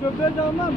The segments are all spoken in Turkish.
Çöpleri de almam.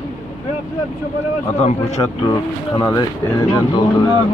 Ne yaptılar bir çöp arabası. Adam kuşattı kanalı yeniden dolduruyor.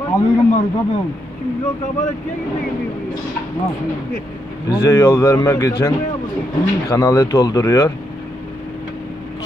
Bak. Alıyorum var tabii oğlum. Şimdi yol kabalık diye. Nasıl? Bize yol vermek için kanalı dolduruyor.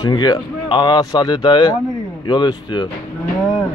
Çünkü Ağa Salih dayı yol istiyor. Ee.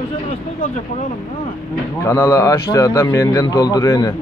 Görsen asmak olacak bakalım ha. Kanalı açtı adam yeniden dolduruyor yine.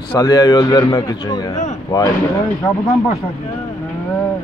Salih'e yol vermek için ya. Vay be. Ee, kapıdan başladı. Ee.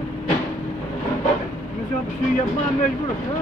Mesela bir yapmaya mecburuz ha.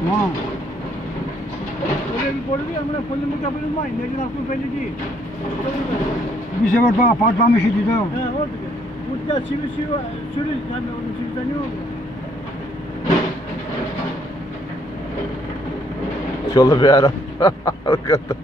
Ama Öyle bir bir amına polimi kabul etmeyin. Nereden aklı belli değil. bir sefer daha patlamış idi de. Ha orada. Burada çivi suyu sürü. Yani onun çividen ne oldu? Yolu bir araba. Arkadan.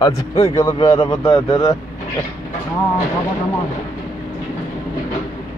Acının yolu bir arabada dere. Aa kapatamaz.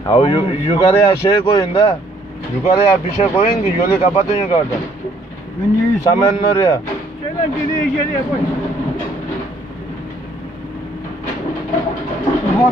Ha yu- yukarıya şey koyun da. Yukarıya bir şey koyun ki yolu kapatın yukarıda. İstiyorum? Samenin oraya. Şeyler geriye geriye koy.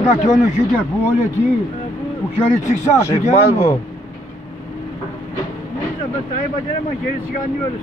Ufak yönü şu der. Bu öyle değil. Bu Bu kere çıksa şu Çıkmaz bu. neyse ben Tayyip Acar'ıma geri çıkan diyoruz.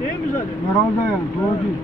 Değil mi zaten? Herhalde yani. Doğru değil.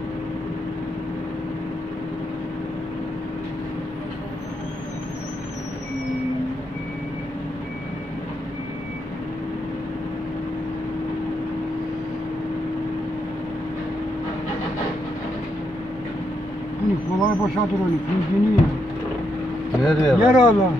Bunu kolay boşaltır onu. Kimliğini yer. Nereye? Yer? Allah.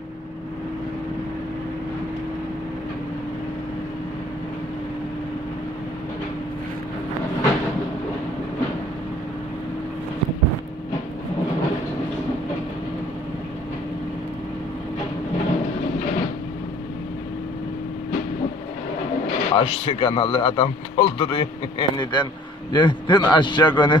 Açtı kanalı adam dolduruyor yeniden. Yeniden aşağı konu.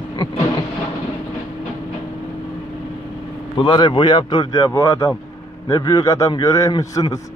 Bunları bu yaptır diye bu adam. Ne büyük adam görüyor musunuz?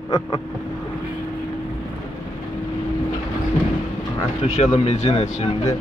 Düşelim izine şimdi.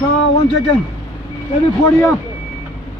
Ta önceden. Bir pori yap.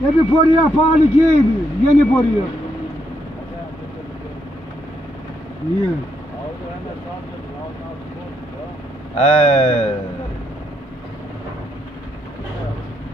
Bir pori yap hali değil. Yeni pori yap. Niye? Eee.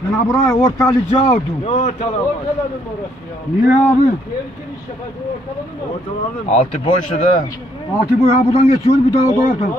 Ben ha buraya ortalayacaktım. Ne ortalama? Ortaladım orası ya. Niye abi? Tehlikeli iş yapar. Bu ortaladı mı? Ortaladım. Altı boştu da. Altı boy ha buradan geçiyordu bir daha o taraftan.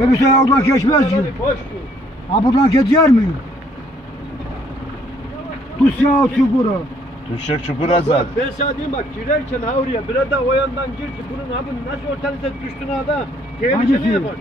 Ve bir şey oradan geçmez ki. Boştu. Ha buradan geçer mi? Tusya çukura. Düşecek çukur azad. Ben sana diyeyim bak girerken ha oraya biraz da o yandan gir ki bunun bunun nasıl ortanıza düştün ha da tehlikeli Hangisi? yaparsın.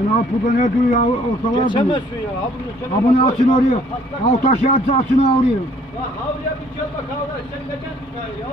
Ben ha buradan her türlü ortalardım. Geçemezsin ya ha bunun senin Ha bunu açın oraya. Ha o taşı atsa açın oraya. Ya ha oraya bir gel bak ha oraya sen neden tutar ya?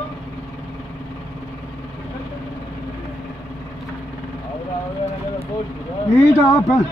Avra ne kadar boştur ha. İyi de ha ben.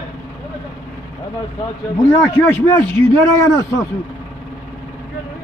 Hemen sağ çevir. Buraya geçmez ki. Nereye nasılsın?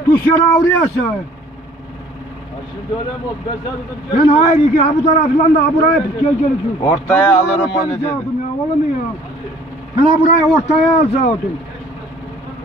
Say. Ha şimdi öyle mi oldu? Ben sana dedim gel. Ben hayır ki ha bu tarafından da ha buraya gel gerekiyor. Ortaya Ha, alırım onu dedi. Ya, olur mu ya? Ben ha buraya ortaya alacaktım.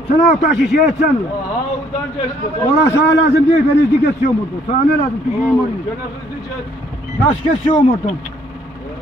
Sen ha o taşı şey etsene. Ha oradan geçti. Orası sana lazım değil, ben izli geçiyorum burada. Sana ne lazım, düşeyim oraya. Gene hızlı geç. Yaş geçiyorum oradan.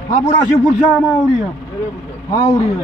Ha burası vuracağım ha oraya. Nereye burada? Ha oraya.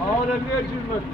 Ha oraya girmedin?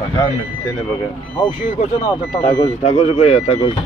Bakar mı? Bir tane bakar. Ha o şeyi kocan aldı tabii. Takozu, takozu koy ya takoz. Ha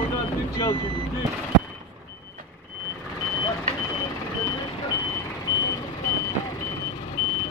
oradan dik çal şimdi. Dik.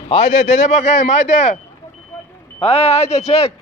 Haydi dene bakayım haydi. Hay haydi çek.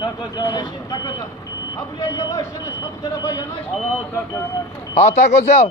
Ha buraya yavaş yanaş, ha bu tarafa yanaş. Al al takoz. Ha takoz al.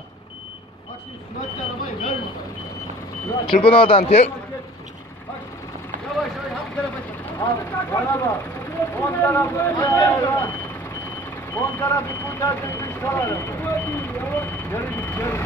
Bak şimdi süratli arabayı verme. Çıkın oradan. Te- Bak yavaş yavaş ha bu tarafa çek. Bana bak. On tarafı ya. On tarafı kurtardın biz kalalım. Geri git geri.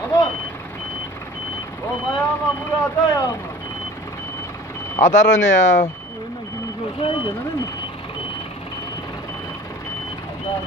Tamam. Oğlum ayağıma Murat ayağıma. Adar onu ya. Önden günümüz olsa iyi değil mi? Allah